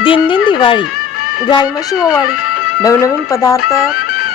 दिन दिन दिवाळी गाय म्हशी ओवाळी नवनवीन पदार्थ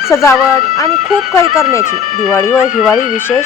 सजावट आणि खूप काही करण्याची दिवाळी व हिवाळी विशेष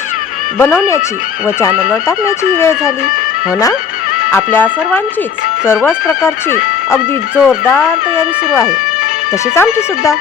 बनवण्याची व चॅनलवर टाकण्याची वेळ झाली. हो ना? आपल्या सर्वांचीच सर्वच प्रकारची अगदी जोरदार तयारी सुरू आहे. तशीच आमची सुद्धा.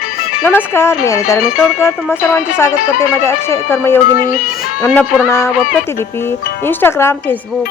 नमस्कार मी अनिता रमेश तोडकर. तुम्हा सर्वांचे स्वागत करते माझ्या अक्षय कर्मयोगिनी अन्नपूर्णा व प्रतिलिपी इंस्टाग्राम फेसबुक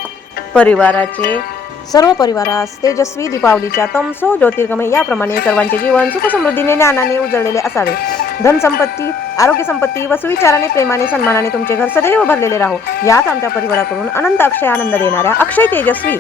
परिवाराचे सर्व परिवारास तेजस्वी दीपावलीच्या तमसो ज्योतिर्गमय याप्रमाणे सर्वांचे जीवन सुखसमृद्धीने ज्ञानाने उजळलेले असावे. धनसंपत्ती आरोग्य संपत्ती व सुविचाराने प्रेमाने सन्मानाने तुमचे घर सदैव भरलेले राहो. याच आमच्या परिवाराकडून अनंत अक्षय आनंद देणाऱ्या अक्षय तेजस्वी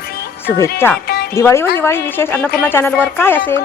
शुभेच्छा. दिवाळी व दिवाळी विशेष अन्नपूर्णा चॅनलवर काय असेल?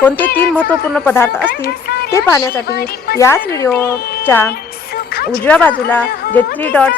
कोणते तीन महत्त्वपूर्ण पदार्थ असतील ते पाहण्यासाठी याच व्हिडिओच्या उजव्या बाजूला जे थ्री डॉट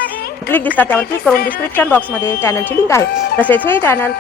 क्लिक दिसतात त्यावर क्लिक करून डिस्क्रिप्शन बॉक्समध्ये चॅनलची लिंक आहे. तसेच हे चॅनल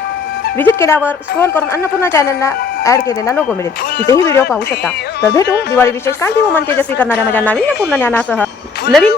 व्हिजिट केल्यावर स्क्रोल करून अन्नपूर्णा चॅनलला ॲड केलेला लोगो मिळेल. तिथेही व्हिडिओ पाहू शकता. तर भेटू दिवाळी विशेष कांती व मन तेजस्वी करणाऱ्या माझ्या नाविन्यपूर्ण ज्ञानासह. नवीन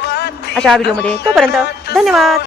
अशा व्हिडिओमध्ये तोपर्यंत धन्यवाद.